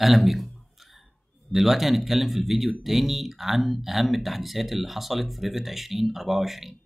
أهلا بيكم. دلوقتي هنتكلم في الفيديو التاني عن أهم التحديثات اللي حصلت في Revit 2024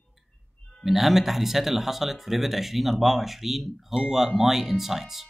من أهم التحديثات اللي حصلت في Revit 2024 هو My Insights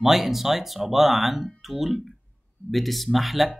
My Insights عبارة عن tool بتسمح لك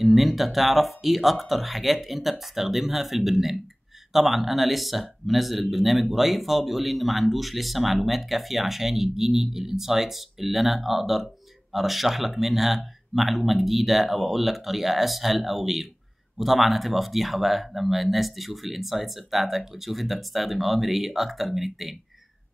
إن أنت تعرف إيه أكتر حاجات أنت بتستخدمها في البرنامج. طبعا أنا لسه منزل البرنامج قريب فهو بيقول لي إن ما عندوش لسه معلومات كافية عشان يديني ال insights اللي أنا أقدر أرشح لك منها معلومة جديدة أو أقول لك طريقة أسهل أو غيره. وطبعا هتبقى فضيحة بقى لما الناس تشوف الإنسايتس بتاعتك وتشوف أنت بتستخدم أوامر إيه أكتر من التاني.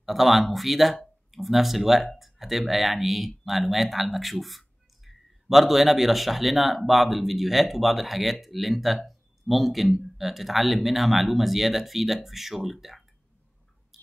فطبعا مفيدة وفي نفس الوقت هتبقى يعني إيه معلومات على المكشوف. برضو هنا بيرشح لنا بعض الفيديوهات وبعض الحاجات اللي أنت ممكن تتعلم منها معلومة زيادة تفيدك في الشغل بتاعك.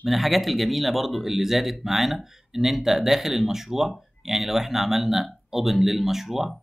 من الحاجات الجميلة برضو اللي زادت معانا إن أنت داخل المشروع يعني لو إحنا عملنا open للمشروع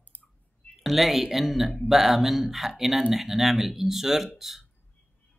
هنلاقي إن بقى من حقنا إن إحنا نعمل insert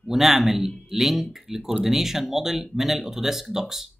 ونعمل link ل coordination model من ال Autodesk Docs.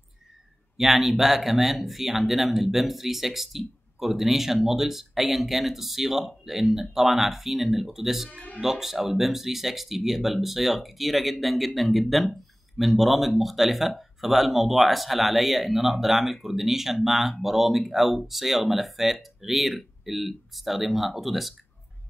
يعني بقى كمان في عندنا من ال BIM 360 coordination models ايا كانت الصيغة لأن طبعا عارفين إن ال Autodesk Docs أو ال BIM 360 بيقبل بصيغ كتيرة جدا جدا جدا. من برامج مختلفة فبقى الموضوع أسهل عليا إن أنا أقدر أعمل coordination مع برامج أو صيغ ملفات غير اللي بتستخدمها Autodesk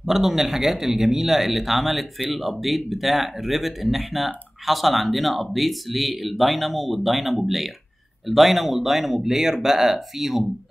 برضو من الحاجات الجميلة اللي اتعملت في ال update بتاع ال Revit إن إحنا حصل عندنا ابديتس للداينامو والداينامو بلاير الداينامو والداينامو بلاير بقى فيهم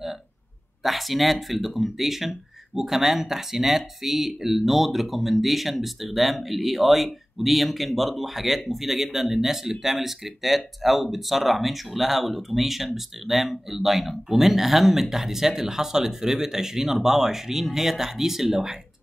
تحسينات في ال documentation وكمان تحسينات في ال node recommendation باستخدام ال AI ودي يمكن برضو حاجات مفيدة جدا للناس اللي بتعمل سكريبتات أو بتسرع من شغلها وال automation باستخدام الداينامو ومن أهم التحديثات اللي حصلت في Revit 2024 هي تحديث اللوحات.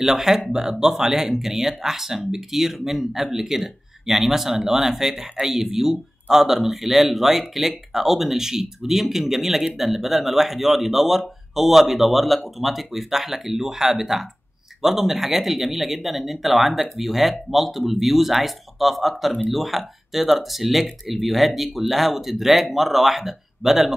اللوحات بقى اتضاف عليها إمكانيات أحسن بكتير من قبل كده. يعني مثلا لو أنا فاتح أي view أقدر من خلال right click open ال sheet ودي يمكن جميلة جدا بدل ما الواحد يقعد يدور هو بيدور لك اوتوماتيك ويفتح لك اللوحة بتاعته. برضه من الحاجات الجميلة جدا إن أنت لو عندك view هات multiple views عايز تحطها في أكتر من لوحة تقدر ت select ال view هات دي كلها وت drag مرة واحدة بدل ما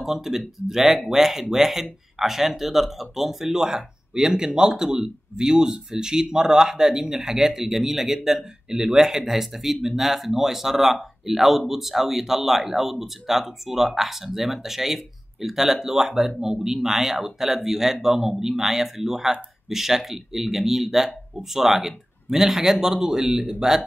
كنت بت drag واحد واحد عشان تقدر تحطهم في اللوحة. ويمكن multiple views في ال sheet مرة واحدة دي من الحاجات الجميلة جدا اللي الواحد هيستفيد منها في إن هو يسرع ال outputs أو يطلع ال outputs بتاعته بصورة أحسن. زي ما أنت شايف الثلاث لوح بقت موجودين معايا أو الثلاث view هات بقوا موجودين معايا في اللوحة بالشكل الجميل ده وبسرعة جدا. من الحاجات برضو اللي بقت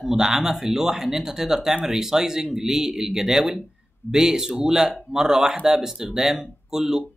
مدعمة في اللوح إن أنت تقدر تعمل resizing للجداول بسهولة مرة واحدة باستخدام كله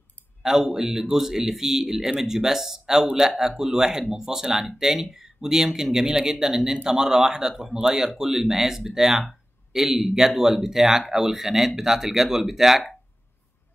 أو الجزء اللي فيه ال image بس أو لأ كل واحد منفصل عن التاني. ودي يمكن جميلة جدا إن أنت مرة واحدة تروح مغير كل المقاس بتاع الجدول بتاعك أو الخانات بتاعة الجدول بتاعك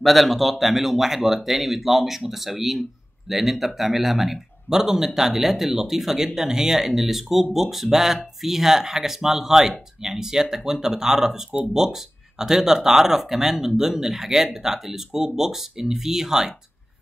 بدل ما تقعد تعملهم واحد ورا التاني ويطلعوا مش متساويين لأن أنت بتعملها manual برضو من التعديلات اللطيفة جدا هي إن ال scope box بقت فيها حاجة اسمها ال height يعني سيادتك وأنت بتعرف scope box هتقدر تعرف كمان من ضمن الحاجات بتاعت ال scope box إن في height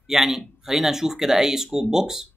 يعني خلينا نشوف كده أي scope box.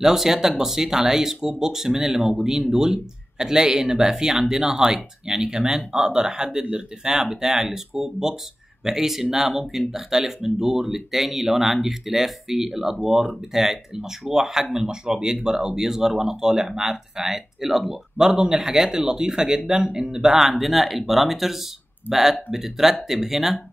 لو سيادتك بصيت على أي scope box من اللي موجودين دول هتلاقي إن بقى في عندنا height يعني كمان أقدر أحدد الارتفاع بتاع ال scope box بحيث إنها ممكن تختلف من دور للتاني لو أنا عندي اختلاف في الأدوار بتاعة المشروع. حجم المشروع بيكبر أو بيصغر وأنا طالع مع ارتفاعات الأدوار. برضو من الحاجات اللطيفة جدا إن بقى عندنا ال parameters بقت بتترتب هنا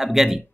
أبجدي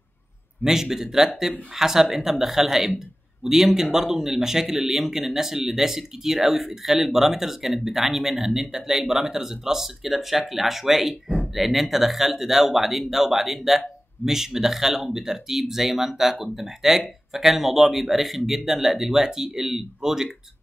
مش بتترتب حسب أنت مدخلها إمتى. ودي يمكن برضو من المشاكل اللي يمكن الناس اللي داست كتير قوي في إدخال ال parameters كانت بتعاني منها إن أنت تلاقي ال parameters اترصت كده بشكل عشوائي لأن أنت دخلت ده وبعدين ده وبعدين ده مش مدخلهم بترتيب زي ما أنت كنت محتاج فكان الموضوع بيبقى رخم جدا. لا دلوقتي ال project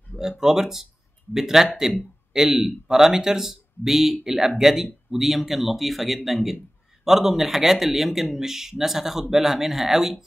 properties بترتب ال parameters بالأبجدي ودي يمكن لطيفة جدا جدا. برضه من الحاجات اللي يمكن مش ناس هتاخد بالها منها قوي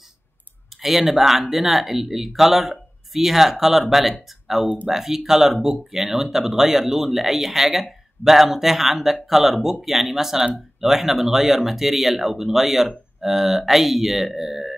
هي ان بقى عندنا ال color فيها color palette أو بقى في color book يعني لو انت بتغير لون لأي حاجة بقى متاح عندك color book يعني مثلا لو إحنا بنغير material أو بنغير آه أي آه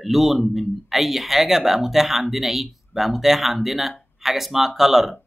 لون من أي حاجة بقى متاح عندنا إيه؟ بقى متاح عندنا حاجة اسمها color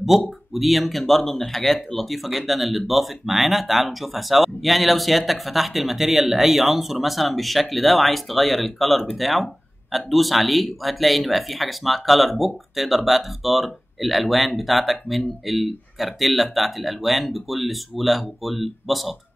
book ودي يمكن برضو من الحاجات اللطيفة جدا اللي اتضافت معانا. تعالوا نشوفها سوا. يعني لو سيادتك فتحت ال material لأي عنصر مثلا بالشكل ده وعايز تغير ال color بتاعه هتدوس عليه وهتلاقي إن بقى في حاجة اسمها color book تقدر بقى تختار الألوان بتاعتك من الكارتيلا بتاعت الألوان بكل سهولة وكل بساطة.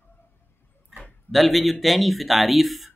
ده الفيديو التاني في تعريف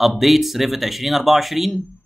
updates Revit 2024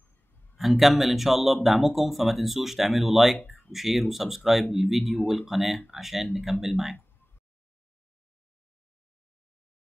هنكمل إن شاء الله بدعمكم فما تنسوش تعملوا like و share و subscribe للفيديو والقناة عشان نكمل معاكم.